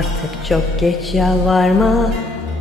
Artık çok geç yalvarma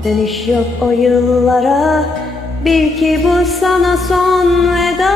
Dönüş yok o yıllara. Bil ki bu sana son veda.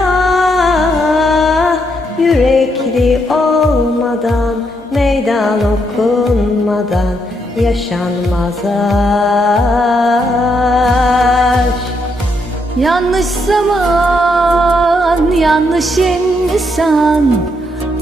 Yürekli olmadan Meydan okunmadan Yaşanmaz aşk Yanlış zaman, yanlış insan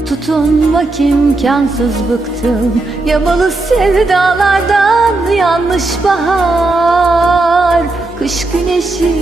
Tutunmak imkansız bıktım. Yamalı sevdalardan Yanlış bahar, kış güneşi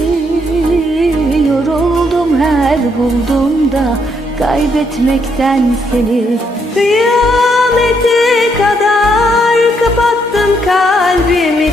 Yoruldum her bulduğumda. Kaybetmekten seni Kıyamete kadar kapattım kalbimi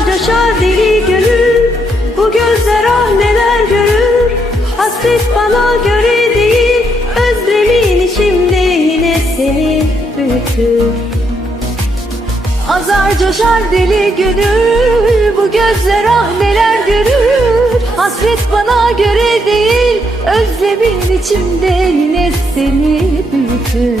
Azar coşar deli gönül Bu gözler ah neler görür. Hasret bana göre değil Özlemin içimde yine seni büyütür.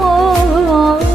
Oh, oh,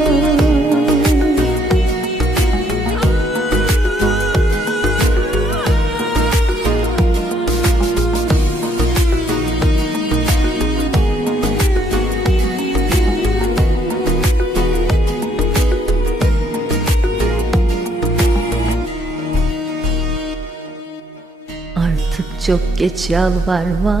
çok geç yalvarma.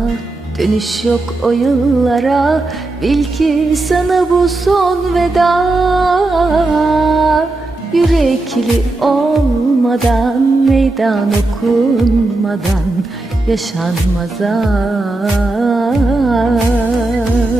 Dönüş yok o yıllara. Bil ki sana bu son veda. Yürekli olmadan Meydan okunmadan Yaşanmaz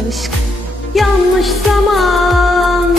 aşk. Yanlış zaman,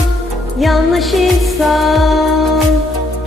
yanlış insan.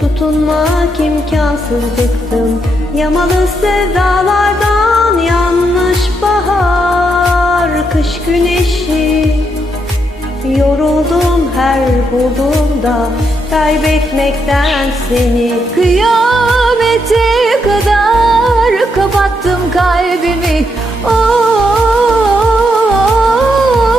Tutunmak imkansız bıktım Yamalı sevdalardan Yanlış bahar, kış güneşi. Yoruldum her bulduğumda Kaybetmekten seni Kıyamete kadar kapattım kalbimi. Oh,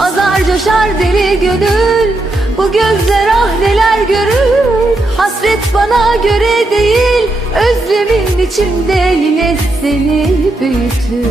azar coşar deli gönül Bu gözler Hasret bana göre değil Özlemin içimde yine seni büyütür.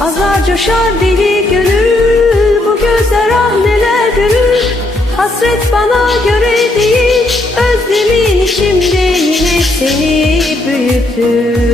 Azar coşar deli gönül Bu gözler ah neler görür. Hasret bana göre değil Özlemin içimde yine seni büyütür